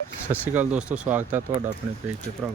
ਸਤਿ ਸ਼੍ਰੀ ਅਕਾਲ ਦੋਸਤੋ, ਸਵਾਗਤ ਹੈ ਤੁਹਾਡਾ ਆਪਣੇ ਪੇਜ ਤੇ ਭਰਾ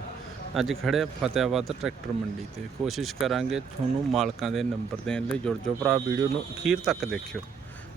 ਅੱਜ ਖੜੇ ਆ ਫਤਿਆਬਾਦ ਟਰੈਕਟਰ ਮੰਡੀ ਤੇ। ਕੋਸ਼ਿਸ਼ ਕਰਾਂਗੇ ਤੁਹਾਨੂੰ ਮਾਲਕਾਂ ਦੇ ਨੰਬਰ ਦੇਣ ਲਈ ਜੁੜ ਜਾਓ। ਭਰਾ ਵੀਡੀਓ ਨੂੰ ਅਖੀਰ ਤੱਕ ਦੇਖਿਓ।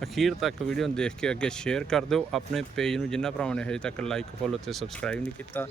ਅਖੀਰ ਤੱਕ ਵੀਡੀਓ ਨੂੰ ਦੇਖ ਕੇ ਅੱਗੇ ਸ਼ੇਅਰ ਕਰ ਦਿਓ। ਆਪਣੇ ਪੇਜ ਨੂੰ ਜਿੰਨਾ ਭਰਾਵਾਂ ਨੇ ਹਜੇ ਤੱਕ ਲਾਈਕ ਫੋਲੋ ਤੇ ਸਬਸਕ੍ਰਾਈਬ ਨਹੀਂ ਕੀਤਾ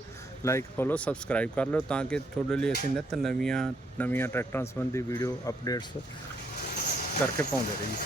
ਲਾਈਕ ਫੋਲੋ ਸਬਸਕ੍ਰਾਈਬ ਕਰ ਲਿਓ ਤਾਂ ਕਿ ਤੁਹਾਡੇ ਲਈ ਅਸੀਂ ਨਿਤ ਨਵੀਆਂ ਨਵੀਆਂ ਟਰੈਕਟਰਾਂ ਸੰਬੰਧੀ ਵੀਡੀਓ ਅਪਡੇਟਸ ਕਰਕੇ ਪਾਉਂਦੇ ਰਹੀਏ।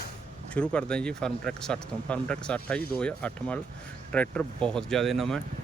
ਸ਼ੁਰੂ ਕਰਦੇ ਹਾਂ ਜੀ, ਫਾਰਮ ਟਰੈਕ 60 ਤੋਂ। ਫਾਰਮ ਟਰੈਕ 60 ਆ ਜੀ 2008 ਮਾਡਲ। ਟਰੈਕਟਰ ਬਹੁਤ ਜ਼ਿਆਦਾ ਨਵਾਂ ਹੈ।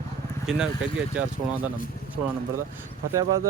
ਜਿੰਨਾ ਵੀ ਕਹਦੀ ਐਚਆਰ 16 ਦਾ ਨੰਬਰ 16 ਨੰਬਰ ਦਾ। ਫਤਿਆਬਾਦ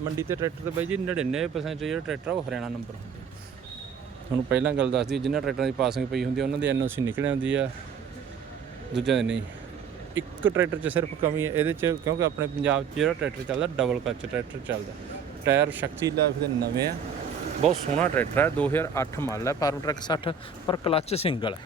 ਮੰਡੀ ਤੇ ਟਰੈਕਟਰ ਤੇ ਬਾਈ ਜੀ 99% ਜਿਹੜਾ ਟਰੈਕਟਰ ਆ ਉਹ ਹਰਿਆਣਾ ਨੰਬਰ ਹੁੰਦੇ ਤੁਹਾਨੂੰ ਪਹਿਲਾਂ ਗੱਲ ਦੱਸ ਦਈਏ ਜਿਨ੍ਹਾਂ ਟਰੈਕਟਰਾਂ ਦੀ ਪਾਸਿੰਗ ਪਈ ਹੁੰਦੀ ਉਹਨਾਂ ਦੀ ਐਨਓਸੀ ਨਿਕਲ ਆਉਂਦੀ ਆ, ਦੂਜਿਆਂ ਦੇ ਨਹੀਂ। ਇੱਕ ਟਰੈਕਟਰ 'ਚ ਸਿਰਫ ਕਮੀ ਹੈ, ਇਹਦੇ 'ਚ ਕਿਉਂਕਿ ਆਪਣੇ ਪੰਜਾਬ 'ਚ ਜਿਹੜਾ ਟਰੈਕਟਰ ਚੱਲਦਾ ਡਬਲ ਕਲਚ ਟਰੈਕਟਰ ਚੱਲਦਾ। ਟਾਇਰ ਸ਼ਕਤੀ ਲਾਈਫ ਦੇ ਨਵੇਂ ਆ, ਬਹੁਤ ਸੋਹਣਾ ਟਰੈਕਟਰ ਹੈ 2008 ਮਾਡਲ ਹੈ ਪਾਵਰ ਟਰੱਕ 60 ਪਰ ਕਲੱਚ ਸਿੰਗਲ ਹੈ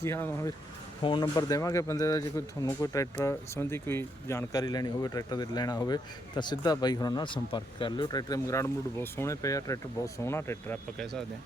ਕੀ ਹਾਂ ਮਹਾਵੀਰ ਫੋਨ ਨੰਬਰ ਦੇਵਾਂਗੇ ਬੰਦੇ ਦਾ, ਜੇ ਕੋਈ ਤੁਹਾਨੂੰ ਕੋਈ ਟਰੈਕਟਰ ਸੰਬੰਧੀ ਕੋਈ ਜਾਣਕਾਰੀ ਲੈਣੀ ਹੋਵੇ, ਟਰੈਕਟਰ ਦੇ ਲੈਣਾ ਹੋਵੇ, ਤਾਂ ਸਿੱਧਾ ਬਾਈ ਹੋਰਾਂ ਨਾਲ ਸੰਪਰਕ ਕਰ ਲਿਓ। ਟਰੈਕਟਰ ਦੇ ਮਗਰਾੜ ਮੂਡ ਬਹੁਤ ਸੋਹਣੇ ਪਏ ਆ, ਟਰੈਕਟਰ ਬਹੁਤ ਸੋਹਣਾ ਟਰੈਕਟਰ ਆਪਾਂ ਕਹਿ ਸਕਦੇ ਹਾਂ।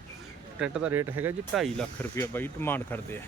ਟਰੈਕਟਰ ਦਾ ਰੇਟ ਹੈਗਾ ਜੀ 2.5 ਲੱਖ ਰੁਪਇਆ ਬਾਈ, ਡਿਮਾਂਡ ਕਰਦੇ ਆ।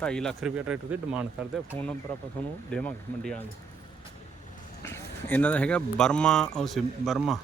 2.5 ਲੱਖ ਰੁਪਇਆ ਟਰੈਕਟਰ ਦੀ ਡਿਮਾਂਡ ਕਰਦੇ ਆ। ਫੋਨ ਨੰਬਰ ਆਪਾਂ ਤੁਹਾਨੂੰ ਦੇਵਾਂਗੇ ਮੰਡੀਆਂ ਵਾਲਿਆਂ ਦੇ ਇਹਨਾਂ ਦਾ ਹੈਗਾ ਬਰਮਾ, ਉਹ ਸੀ ਬਰਮਾ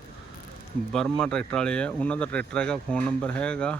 ਬਰਮਾ ਟਰੈਕਟਰ ਵਾਲੇ ਆ। ਉਹਨਾਂ ਦਾ ਟਰੈਕਟਰ ਹੈਗਾ, ਫੋਨ ਨੰਬਰ ਹੈਗਾ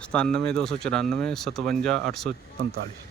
97294 57845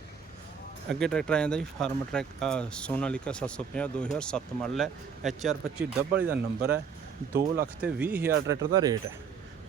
ਅੱਗੇ ਟਰੈਕਟਰ ਆ ਜਾਂਦਾ ਜੀ ਫਾਰਮ ਟਰੈਕ ਅ, ਸੋਨਾਲੀਕਾ 750 2007 ਮਾਡਲ ਹੈ। HR25 ਡਬਲ ਦਾ ਨੰਬਰ ਹੈ। 2 ਲੱਖ ਤੇ 20 ਹਜ਼ਾਰ ਟਰੈਕਟਰ ਦਾ ਰੇਟ ਹੈ।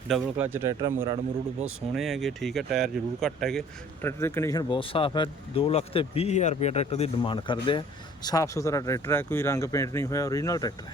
ਡਬਲ ਕਲਚ ਟਰੈਕਟਰ ਮਰਾੜ ਮਰੂੜ ਬਹੁਤ ਸੋਹਣੇ ਹੈਗੇ ਠੀਕ ਹੈ ਟਾਇਰ ਜ਼ਰੂਰ ਘੱਟ ਹੈਗੇ। ਟਰੈਕਟਰ ਦੀ ਕੰਡੀਸ਼ਨ ਬਹੁਤ ਸਾਫ਼ ਹੈ। 2 ਲੱਖ ਤੇ 20 ਹਜ਼ਾਰ ਰੁਪਏ ਟਰੈਕਟਰ ਦੀ ਡਿਮਾਂਡ ਕਰਦੇ ਆ। ਸਾਫ਼ ਸੁਥਰਾ ਟਰੈਕਟਰ ਹੈ ਕੋਈ ਰੰਗ ਪੇਂਟ ਨਹੀਂ ਹੋਇਆ ਓਰੀਜਨਲ ਟਰੈਕਟਰ ਹੈ।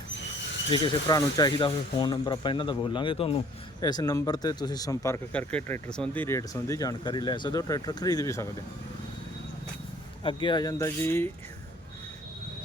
ਜੇ ਕਿਸੇ ਭਰਾ ਨੂੰ ਚਾਹੀਦਾ ਹੋਵੇ ਫੋਨ ਨੰਬਰ ਆਪਾਂ ਇਹਨਾਂ ਦਾ ਬੋਲਾਂਗੇ ਤੁਹਾਨੂੰ। ਇਸ ਨੰਬਰ ਤੇ ਤੁਸੀਂ ਸੰਪਰਕ ਕਰਕੇ ਟਰੈਕਟਰ ਸੰਬੰਧੀ ਰੇਟ ਸੰਬੰਧੀ ਜਾਣਕਾਰੀ ਲੈ ਸਕਦੇ ਹੋ ਟਰੈਕਟਰ ਖਰੀਦ ਵੀ ਸਕਦੇ ਹੋ। ਅੱਗੇ ਆ ਜਾਂਦਾ ਜੀ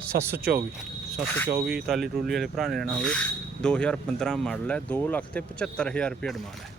724 724 ਟਾਲੀ ਟੂਲੀ ਵਾਲੇ ਭਰਾ ਨੇ ਲੈਣਾ ਹੋਵੇ 2015 ਮਾਡਲ ਹੈ 2 ਲੱਖ ਤੇ 75000 ਰੁਪਏ ਡਿਮਾਂਡ ਹੈ।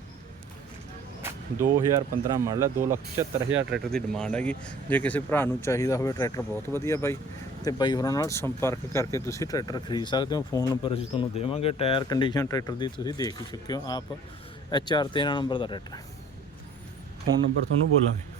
2015 ਮਾਡਲ ਹੈ 2 ਲੱਖ 75000 ਟਰੈਕਟਰ ਦੀ ਡਿਮਾਂਡ ਹੈਗੀ। ਜੇ ਕਿਸੇ ਭਰਾ ਨੂੰ ਚਾਹੀਦਾ ਹੋਵੇ ਟਰੈਕਟਰ, ਬਹੁਤ ਵਧੀਆ ਬਾਈ। ਤੇ ਬਾਈ ਹੋਰਾਂ ਨਾਲ ਸੰਪਰਕ ਕਰਕੇ ਤੁਸੀਂ ਟਰੈਕਟਰ ਖਰੀਦ ਸਕਦੇ ਹੋ। ਫੋਨ ਨੰਬਰ ਅਸੀਂ ਤੁਹਾਨੂੰ ਦੇਵਾਂਗੇ, ਟਾਇਰ ਕੰਡੀਸ਼ਨ ਟਰੈਕਟਰ ਦੀ ਤੁਸੀਂ ਦੇਖ ਹੀ ਚੁੱਕੇ ਹੋ। ਆਪ HR 13 ਨੰਬਰ ਦਾ ਟਰੈਕਟਰ ਫੋਨ ਨੰਬਰ ਤੁਹਾਨੂੰ ਬੋਲਾਂਗੇ।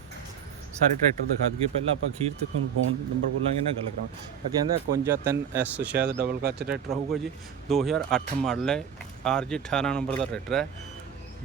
ਸਾਰੇ ਟਰੈਕਟਰ ਦਿਖਾ ਦਈਏ। ਪਹਿਲਾਂ ਆਪਾਂ ਅਖੀਰ ਤੇ ਤੁਹਾਨੂੰ ਫੋਨ ਨੰਬਰ ਬੋਲਾਂਗੇ ਨਾ ਗੱਲ ਕਰਾਂਗੇ। ਆ ਕਹਿੰਦਾ 513S ਸ਼ਾਇਦ ਡਬਲ ਕਲਚ ਟਰੈਕਟਰ ਹੋਊਗਾ ਜੀ। 2008 ਮਾਡਲ ਹੈ RG 18 ਨੰਬਰ ਦਾ ਟਰੈਕਟਰ ਹੈ।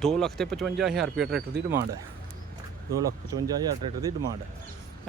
2 ਲੱਖ ਤੇ 55000 ਰੁਪਏ ਟਰੈਕਟਰ ਦੀ ਡਿਮਾਂਡ ਹੈ। 2 ਲੱਖ 55000 ਟਰੈਕਟਰ ਦੀ ਡਿਮਾਂਡ ਹੈ।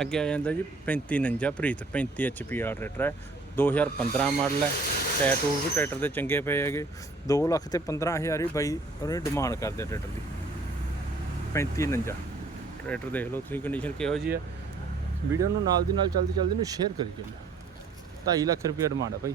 ਅੱਗੇ ਆ ਜਾਂਦਾ ਜੀ 3549 ਪ੍ਰੀਤ 35 HP ਵਾਲਾ ਟਰੈਕਟਰ ਹੈ। 2015 ਮਾਡਲ ਹੈ। ਟਾਇਰ ਟੂਰ ਵੀ ਟਰੈਕਟਰ ਦੇ ਚੰਗੇ ਪਏ ਹੈਗੇ। 2 ਲੱਖ ਤੇ 15000 ਹੀ ਬਾਈ ਉਹਨੇ ਡਿਮਾਂਡ ਕਰਦੇ ਆ ਟਰੈਕਟਰ ਦੀ। 3549 ਟਰੈਕਟਰ ਦੇਖ ਲਓ, ਤੁਸੀਂ ਕੰਡੀਸ਼ਨ ਕਿਹੋ ਜੀ ਹੈ ਵੀਡੀਓ ਨੂੰ ਨਾਲ ਦੀ ਨਾਲ ਚਲਦੀ ਚਲਦੀ ਨੂੰ ਸ਼ੇਅਰ ਕਰੀ ਚੱਲੋ 2.5 ਲੱਖ ਰੁਪਏ ਡਿਮਾਂਡ ਹੈ ਭਾਈ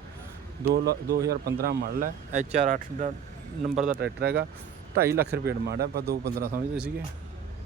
2 2015 ਮਾਡਲ ਹੈ HR 8 ਦਾ ਨੰਬਰ ਦਾ ਟਰੈਕਟਰ ਹੈਗਾ। 2.5 ਲੱਖ ਰੁਪਏ ਡਿਮਾਂਡ ਹੈ ਆਪਾਂ 215 ਸਮਝਦੇ ਸੀਗੇ।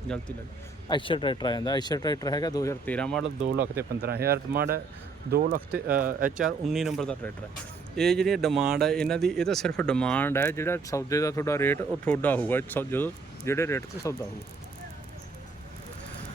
ਗਲਤੀ ਲੱਗੀ। ਐਕਸ਼ਰ ਟਰੈਕਟਰ ਆ ਜਾਂਦਾ। ਐਕਸ਼ਰ ਟਰੈਕਟਰ ਹੈਗਾ 2013 ਮਾਡਲ 2 ਲੱਖ ਤੇ 15000 ਡਿਮਾਂਡ ਹੈ 2 ਲੱਖ ਤੇ HR 19 ਨੰਬਰ ਦਾ ਟਰੈਕਟਰ ਹੈ ਇਹ ਜਿਹੜੀ ਡਿਮਾਂਡ ਹੈ ਇਹਨਾਂ ਦੀ, ਇਹ ਤਾਂ ਸਿਰਫ ਡਿਮਾਂਡ ਹੈ ਜਿਹੜਾ ਸੌਦੇ ਦਾ ਤੁਹਾਡਾ ਰੇਟ ਉਹ ਤੁਹਾਡਾ ਹੋਊਗਾ। ਸੌ- ਜਦੋਂ, ਜਿਹੜੇ ਰੇਟ ਤੇ ਸੌਦਾ ਹੋਊਗਾ।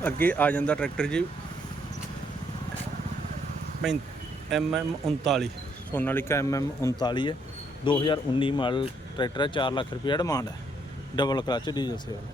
ਅੱਗੇ ਆ ਜਾਂਦਾ ਟਰੈਕਟਰ ਜੀ। M M 39 Sonalika M M 39 ਹੈ। 2019 ਮਾਡਲ ਟਰੈਕਟਰ ਹੈ 4 ਲੱਖ ਰੁਪਏ ਡਿਮਾਂਡ ਹੈ। ਡਬਲ ਕਲਚ ਡੀਜ਼ਲ ਸੇਲ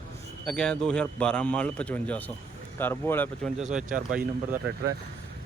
ਅੱਗੇ ਹੈ 2012 ਮਾਡਲ 5500 ਟਰਬੋ ਵਾਲਾ 5500 HR 22 ਨੰਬਰ ਦਾ ਟਰੈਕਟਰ ਹੈ।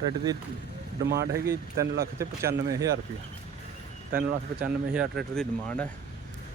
ਟਰੈਕਟਰ ਦੀ ਡਿਮਾਂਡ ਹੈਗੀ 3 ਲੱਖ ਤੇ 95000 ਰੁਪਏ 3 ਲੱਖ 95000 ਟਰੈਕਟਰ ਦੀ ਡਿਮਾਂਡ ਹੈ।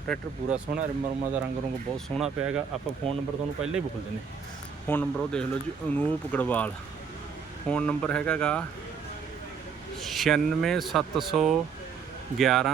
ਟਰੈਕਟਰ ਪੂਰਾ ਸੋਹਣਾ ਰਿਮ ਰੁਮਾਂ ਦਾ ਰੰਗ ਰੁੰਗ ਬਹੁਤ ਸੋਹਣਾ ਪਿਆ ਹੈਗਾ। ਆਪਾਂ ਫੋਨ ਨੰਬਰ ਤੁਹਾਨੂੰ ਪਹਿਲਾਂ ਹੀ ਬੋਲ ਦਿੰਦੇ ਫੋਨ ਨੰਬਰ ਉਹ ਦੇਖ ਲਓ ਜੀ, ਅਨੂਪ ਗੜਵਾਲ। ਫੋਨ ਨੰਬਰ ਹੈਗਾ ਗਾ 96711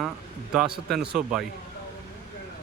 10322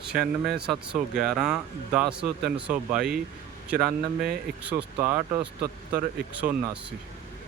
96711 10322 94167 77179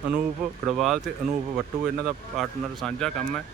ਅਨੂਪ ਗੜਵਾਲ ਤੇ ਅਨੂਪ ਵੱਟੂ, ਇਹਨਾਂ ਦਾ ਪਾਰਟਨਰ ਸਾਂਝਾ ਕੰਮ ਹੈ।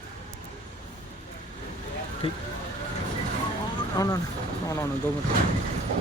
ਠੀਕ। ਆਉਣਾ ਆਉਣਾ ਆਉਣਾ ਦੋ ਮਿੰਟ।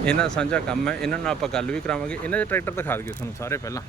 ਇਹਨਾਂ ਦਾ ਸਾਂਝਾ ਕੰਮ ਹੈ, ਇਹਨਾਂ ਨਾਲ ਆਪਾਂ ਗੱਲ ਵੀ ਕਰਾਵਾਂਗੇ। ਇਹਨਾਂ ਦੇ ਟਰੈਕਟਰ ਦਿਖਾ ਦਈਏ ਤੁਹਾਨੂੰ ਸਾਰੇ ਪਹਿਲਾਂ।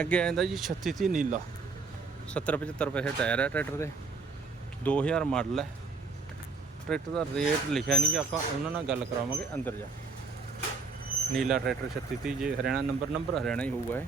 ਅੱਗੇ ਆ ਜਾਂਦਾ ਜੀ 3630 ਨੀਲਾ। 70 75 ਪੈਸੇ ਟਾਇਰ ਹੈ ਟਰੈਕਟਰ ਦੇ। 2000 ਮਾਡਲ ਹੈ। ਟਰੈਕਟਰ ਦਾ ਰੇਟ ਲਿਖਿਆ ਨਹੀਂ ਕਿ ਆਪਾਂ ਉਹਨਾਂ ਨਾਲ ਗੱਲ ਕਰਾਵਾਂਗੇ, ਅੰਦਰ ਜਾ ਨੀਲਾ ਟਰੈਕਟਰ 3630 ਜੇ ਹਰਿਆਣਾ ਨੰਬਰ ਨੰਬਰ ਹਰਿਆਣਾ ਹੀ ਹੋਊਗਾ ਇਹ।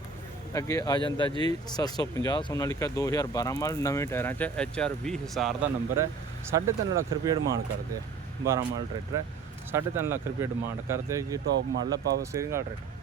ਅੱਗੇ ਆ ਜਾਂਦਾ ਜੀ 750 ਸੋਨਾਲੀਕਾ 2012 ਮਾਡਲ, ਨਵੇਂ ਟਾਇਰਾਂ 'ਚ HR 20 ਹਿਸਾਰ ਦਾ ਨੰਬਰ ਹੈ। 3.5 ਲੱਖ ਰੁਪਏ ਡਿਮਾਂਡ ਕਰਦੇ ਆ। 12 ਮਾਡਲ ਟਰੈਕਟਰ ਹੈ। 3.5 ਲੱਖ ਰੁਪਏ ਡਿਮਾਂਡ ਕਰਦੇ ਆ ਕਿ ਟੌਪ ਮਾਡਲ ਹੈ ਪਾਵਰ ਸਟੀਅਰਿੰਗ ਵਾਲਾ ਟਰੈਕਟਰ।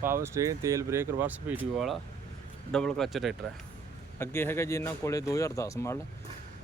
ਪਾਵਰ ਸਟੀਅਰਿੰਗ ਤੇਲ ਬ੍ਰੇਕ ਰਿਵਰਸ ਪੀਟੀਓ ਵਾਲਾ ਡਬਲ ਕਲਚ ਟਰੈਕਟਰ ਹੈ। ਅੱਗੇ ਹੈਗਾ ਜੀ ਇਹਨਾਂ ਕੋਲੇ 2010 ਮਾਡਲ।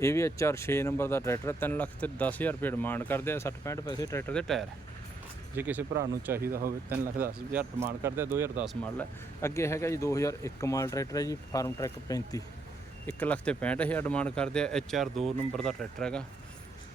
ਇਹ ਵੀ HR 6 ਨੰਬਰ ਦਾ ਟਰੈਕਟਰ ਹੈ। 3 ਲੱਖ ਤੇ 10000 ਰੁਪਏ ਡਿਮਾਂਡ ਕਰਦੇ ਆ। 60 65 ਪੈਸੇ ਟਰੈਕਟਰ ਦੇ ਟਾਇਰ ਜੇ ਕਿਸੇ ਭਰਾ ਨੂੰ ਚਾਹੀਦਾ ਹੋਵੇ 3 ਲੱਖ 10000 ਡਿਮਾਂਡ ਕਰਦੇ ਆ। 2010 ਮਾਡਲ ਹੈ। ਅੱਗੇ ਹੈਗਾ ਜੀ 2001 ਮਾਡਲ ਟਰੈਕਟਰ ਹੈ ਜੀ ਫਾਰਮ ਟਰੈਕ 35 1 ਲੱਖ ਤੇ 65000 ਡਿਮਾਂਡ ਕਰਦੇ ਆ। HR 2 ਨੰਬਰ ਦਾ ਟਰੈਕਟਰ ਹੈਗਾ।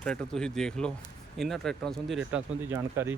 ਟਰੈਕਟਰ ਤੁਸੀਂ ਦੇਖ ਲਓ। ਇਹਨਾਂ ਟਰੈਕਟਰਾਂ ਸੰਬੰਧੀ ਰੇਟਾਂ ਸੰਬੰਧੀ ਜਾਣਕਾਰੀ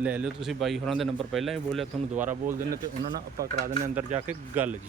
ਲੈ ਲਿਓ। ਤੁਸੀਂ ਬਾਈ ਹੋਰਾਂ ਦੇ ਨੰਬਰ ਪਹਿਲਾਂ ਹੀ ਬੋਲਿਆ ਤੁਹਾਨੂੰ ਦੁਬਾਰਾ ਬੋਲ ਦਿੰਦੇ ਤੇ ਉਹਨਾਂ ਨਾਲ ਆਪਾਂ ਕਰਾ ਦਿੰਦੇ ਅੰਦਰ ਜਾ ਕੇ ਗੱਲ ਜੀ।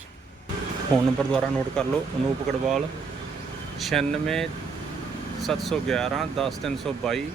ਫੋਨ ਨੰਬਰ ਦੁਬਾਰਾ ਨੋਟ ਕਰ ਲਓ ਅਨੂਪ ਗੜਵਾਲ 96 711 10322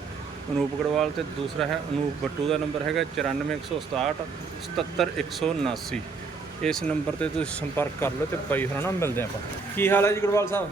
ਅਨੂਪ ਗੜਵਾਲ ਤੇ ਦੂਸਰਾ ਹੈ ਅਨੂਪ ਬੱਟੂ ਦਾ ਨੰਬਰ ਹੈਗਾ 94167 77179 ਇਸ ਨੰਬਰ ਤੇ ਤੁਸੀਂ ਸੰਪਰਕ ਕਰ ਲਓ ਤੇ ਬਾਈ ਹੋਰਾਂ ਨਾਲ ਮਿਲਦੇ ਆਪਾਂ। ਕੀ ਹਾਲ ਹੈ ਜੀ ਗੜਵਾਲ ਸਾਹਿਬ?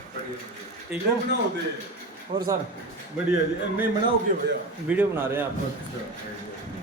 ਠੀਕ ਹੋ। ਬਣਾਓ ਦੇ ਹੋਰ ਸਰ बढ़िया जी नहीं बनाओ क्यों भैया वीडियो बना रहे हैं आप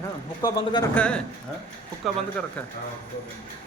हाँ हुक्का बंद कर रखा है हाँ ਹੁੱਕਾ ਬੰਦ ਕਰ ਰੱਖਿਆ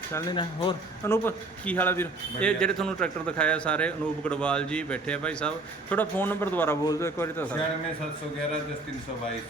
ਚੱਲ ਨਹੀਂ ਨਾ ਹੋਰ ਅਨੂਪ ਕੀ ਹਾਲ ਹੈ ਵੀਰ ਇਹ ਜਿਹੜੇ ਤੁਹਾਨੂੰ ਟਰੈਕਟਰ ਦਿਖਾਇਆ ਸਾਰੇ ਅਨੂਪ ਗੜਵਾਲ ਜੀ ਬੈਠੇ ਆ ਭਾਈ ਸਾਹਿਬ ਤੁਹਾਡਾ ਫੋਨ ਨੰਬਰ ਦੁਬਾਰਾ ਬੋਲ ਦਿਓ ਇੱਕ ਵਾਰੀ ਤਾਂ ਸਰ छियानवे सात सौ ग्यारह दस तीन सौ बाईस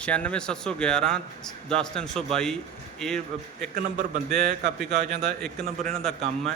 96711 10322 ਇਹ ਇੱਕ ਨੰਬਰ ਬੰਦੇ ਆ ਕਾਪੀ ਕਾਗਜ਼ਾਂ ਦਾ ਇੱਕ ਨੰਬਰ ਇਹਨਾਂ ਦਾ ਕੰਮ ਹੈ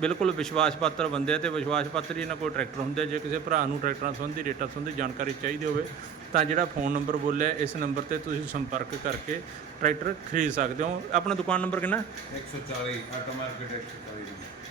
ਬਿਲਕੁਲ ਵਿਸ਼ਵਾਸ ਪਾਤਰ ਬੰਦੇ ਆ ਤੇ ਵਿਸ਼ਵਾਸ ਪਾਤਰ ਹੀ ਇਹਨਾਂ ਕੋਲ ਟਰੈਕਟਰ ਹੁੰਦੇ ਜੇ ਕਿਸੇ ਭਰਾ ਨੂੰ ਟਰੈਕਟਰਾਂ ਸੰਬੰਧੀ ਰੇਟਾਂ ਸੰਬੰਧੀ ਜਾਣਕਾਰੀ ਚਾਹੀਦੀ ਹੋਵੇ ਤਾਂ ਜਿਹੜਾ ਫੋਨ ਨੰਬਰ ਬੋਲਿਆ ਇਸ ਨੰਬਰ ਤੇ ਤੁਸੀਂ ਸੰਪਰਕ ਕਰਕੇ ਟਰੈਕਟਰ ਖਰੀਦ ਸਕਦੇ ਹੋ। ਆਪਣਾ ਦੁਕਾਨ ਨੰਬਰ ਕਿੰਨਾ? 140 ਆਟੋ ਮਾਰਕੀਟ 140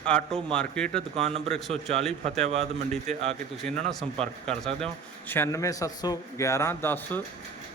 ਆਟੋ ਮਾਰਕੀਟ ਦੁਕਾਨ ਨੰਬਰ 140 ਫਤਿਆਬਾਦ ਮੰਡੀ ਤੇ ਆ ਕੇ ਤੁਸੀਂ ਇਹਨਾਂ ਨਾਲ ਸੰਪਰਕ ਕਰ ਸਕਦੇ ਹੋ। 96711 10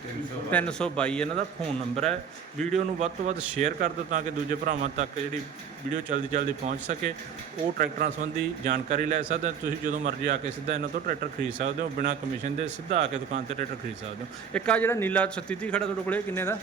322 ਇਹਨਾਂ ਦਾ ਫੋਨ ਨੰਬਰ ਹੈ। ਵੀਡੀਓ ਨੂੰ ਵੱਧ ਤੋਂ ਵੱਧ ਸ਼ੇਅਰ ਕਰ ਦਿਓ ਤਾਂ ਕਿ ਦੂਜੇ ਭਰਾਵਾਂ ਤੱਕ ਜਿਹੜੀ ਵੀਡੀਓ ਜਲਦੀ ਜਲਦੀ ਪਹੁੰਚ ਸਕੇ। ਉਹ ਟਰੈਕਟਰਾਂ ਸੰਬੰਧੀ ਜਾਣਕਾਰੀ ਲੈ ਸਕਦੇ ਤੁਸੀਂ ਜਦੋਂ ਮਰਜ਼ੀ ਆ ਕੇ ਸਿੱਧਾ ਇਹਨਾਂ ਤੋਂ ਟਰੈਕਟਰ ਖਰੀਦ ਸਕਦੇ ਹੋ। ਬਿਨਾਂ ਕਮਿਸ਼ਨ ਦੇ ਸਿੱਧਾ ਆ ਕੇ ਦੁਕਾਨ ਤੇ ਟਰੈਕਟਰ ਖਰੀਦ ਸਕਦੇ ਹੋ। ਇੱਕ ਆ ਜਿਹੜਾ ਨੀਲਾ 3630 ਖੜਾ ਤੁਹਾਡੇ ਕੋਲੇ ਕਿੰਨੇ ਦਾ?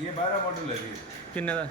ਇਹ 12 ਮਾਡਲ ਹੈ ਜੀ। ਕਿੰਨੇ ਦਾ?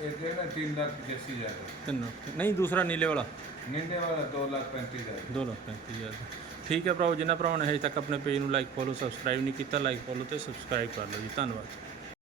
एक है ना तीन लाख पचासी हज़ार ਤਿੰਨ ਨਹੀਂ ਦੂਸਰਾ ਨੀਲੇ ਵਾਲਾ निंदे वाला दो लाख पैंतीस हज़ार ਦੋ ਲੱਖ ਪੈਂਤੀ ਹਜ਼ਾਰ ਦਾ। ਠੀਕ ਹੈ ਭਰਾਓ ਜਿਨ੍ਹਾਂ ਭਰਾਵਾਂ ਨੇ ਹਜੇ ਤੱਕ ਆਪਣੇ ਪੇਜ ਨੂੰ ਲਾਈਕ ਫੋਲੋ ਸਬਸਕ੍ਰਾਈਬ ਨਹੀਂ ਕੀਤਾ ਲਾਈਕ ਫੋਲੋ ਤੇ ਸਬਸਕ੍ਰਾਈਬ ਕਰ ਲਓ ਜੀ ਧੰਨਵਾਦ